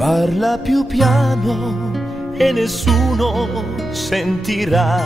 Parla più piano e nessuno sentirà.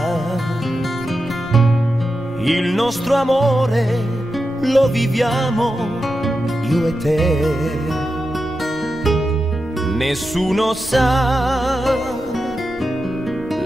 Il nostro amore lo viviamo io e te. Nessuno sa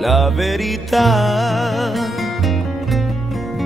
la verità,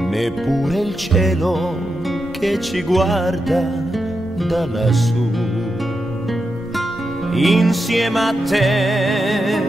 neppure il cielo che ci guarda da lassù insieme a te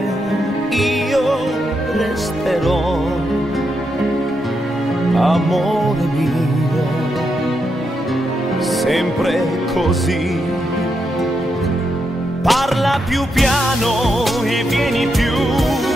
io resterò, amore mio, sempre così. Parla più piano e vieni più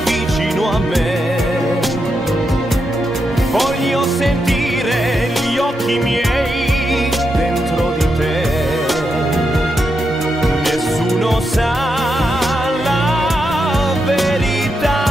vicino a me. Voglio sentire gli occhi miei dentro di te. Nessuno sa la verità.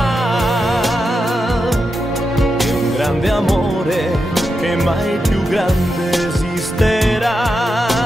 Un grande amore che mai più grande esisterà.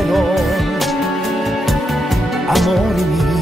Resterò amore mio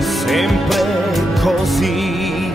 sempre così.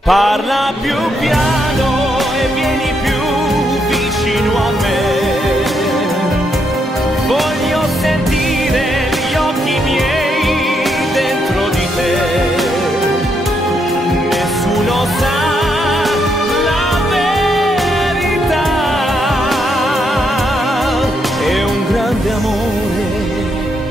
Parla più piano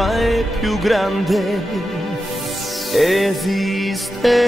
mai più grande esisterà.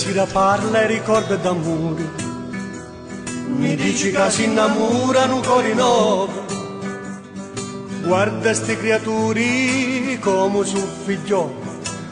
Stasera parla e ricorda d'amore. Mi dici che si innamorano cuori nuovi. Guarda ste creature come su figlioli,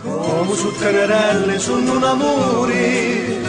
come su tenerelle, sono un amore.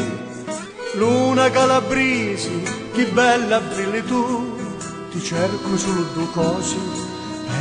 Luna calabrese, che bella brilli tu, ti cerco solo due cose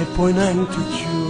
e poi niente più.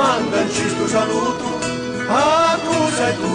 mandaci sto saluto. A tu sei tu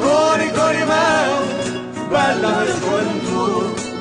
cuori cori meu bella gioventù.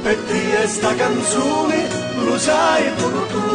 Per te sta canzone lo sai pure tu.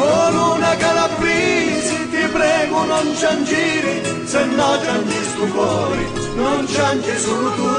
Con una calabrese ti prego non giri, se no ciangi sto cuore non ciangi solo tu.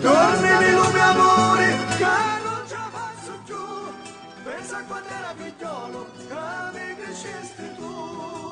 Tornimi lo mio amore che non ci passo giù, pensa quando era piccolo che mi crescesti tu.